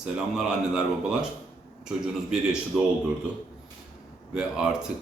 Selamlar anneler babalar. Çocuğunuz bir yaşı doldurdu ve artık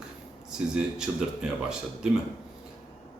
sizi çıldırtmaya başladı değil mi?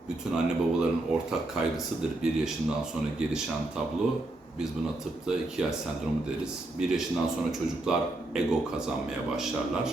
Bütün anne babaların ortak kaygısıdır bir yaşından sonra gelişen tablo. Biz buna tıpta iki yaş sendromu deriz. Bir yaşından sonra çocuklar ego kazanmaya başlarlar.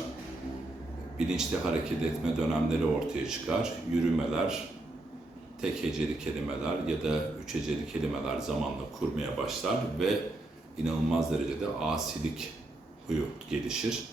Bilinçli hareket etme dönemleri ortaya çıkar. Yürümeler, tek heceli kelimeler ya da üç heceli kelimeler zamanla kurmaya başlar ve inanılmaz derecede asilik huyu gelişir.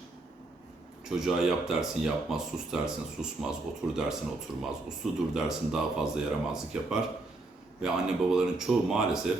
Çocuğa yap dersin yapmaz, sus dersin susmaz, otur dersin oturmaz, uslu dur dersin daha fazla yaramazlık yapar. Ve anne babaların çoğu maalesef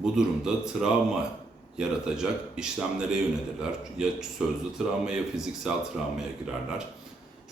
bu durumda travma yaratacak işlemlere yönelirler. Ya sözlü travma ya fiziksel travmaya girerler.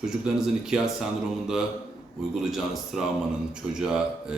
Çocuklarınızın iki yaş sendromunda uygulayacağınız travmanın çocuğa e,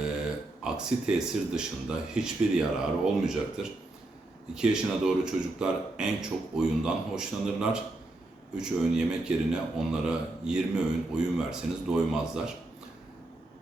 aksi tesir dışında hiçbir yararı olmayacaktır. 2 yaşına doğru çocuklar en çok oyundan hoşlanırlar. 3 öğün yemek yerine onlara 20 öğün oyun verseniz doymazlar.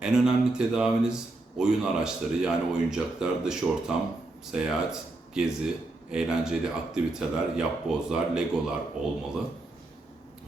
En önemli tedaviniz oyun araçları yani oyuncaklar, dış ortam, seyahat, gezi, eğlenceli aktiviteler, yapbozlar, legolar olmalı.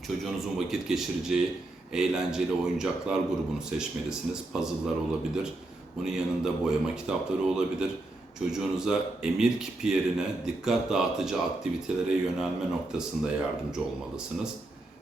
Çocuğunuzun vakit geçireceği eğlenceli oyuncaklar grubunu seçmelisiniz. Puzzle'lar olabilir. Bunun yanında boyama kitapları olabilir. Çocuğunuza emir kipi yerine dikkat dağıtıcı aktivitelere yönelme noktasında yardımcı olmalısınız.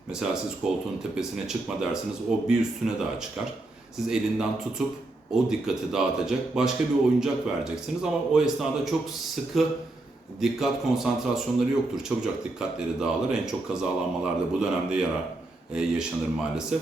Mesela siz koltuğun tepesine çıkma dersiniz, o bir üstüne daha çıkar. Siz elinden tutup o dikkati dağıtacak başka bir oyuncak vereceksiniz ama o esnada çok sıkı dikkat konsantrasyonları yoktur. Çabucak dikkatleri dağılır. En çok kazalanmalarda bu dönemde yarar, e, yaşanır maalesef.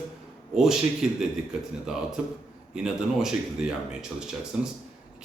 O şekilde dikkatini dağıtıp inadını o şekilde yenmeye çalışacaksınız.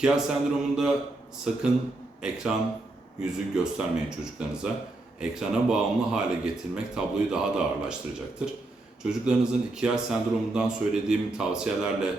İki yaş sendromunda sakın ekran yüzü göstermeyin çocuklarınıza. Ekrana bağımlı hale getirmek tabloyu daha da ağırlaştıracaktır. Çocuklarınızın iki yaş sendromundan söylediğim tavsiyelerle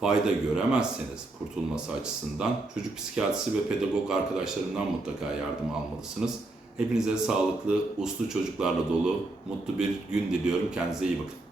fayda göremezseniz kurtulması açısından çocuk psikiyatrisi ve pedagog arkadaşlarımdan mutlaka yardım almalısınız. Hepinize sağlıklı, uslu çocuklarla dolu, mutlu bir gün diliyorum. Kendinize iyi bakın.